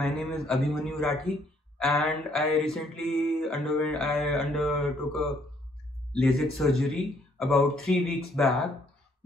Abhimanyu Rathi and I recently underwent I undertook a LASIK surgery about three weeks back.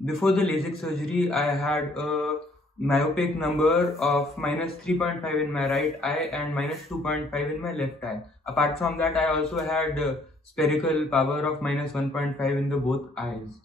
Before the LASIK surgery, I had a myopic number of minus 3.5 in my right eye and minus 2.5 in my left eye. Apart from that, I also had spherical power of minus 1.5 in the both eyes.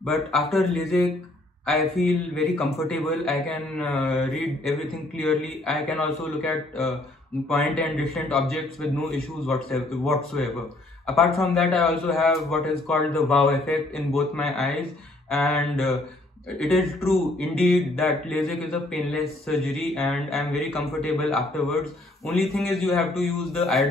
But after LASIK, I feel very comfortable. I can uh, read everything clearly. I can also look at uh, point and distant objects with no issues whatsoever. Apart from that, I also have what is called the wow effect in both my eyes and uh, it is true indeed that LASIK is a painless surgery and I am very comfortable afterwards. Only thing is you have to use the eye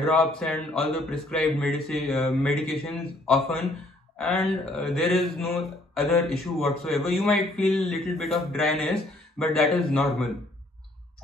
drops and all the prescribed medici uh, medications often and uh, there is no other issue whatsoever. You might feel little bit of dryness but that is normal.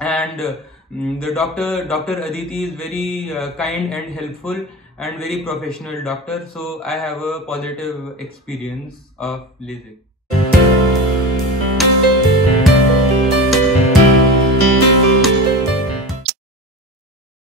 And uh, mm, the doctor, Dr. Aditi is very uh, kind and helpful and very professional doctor. So I have a positive experience of LASIK.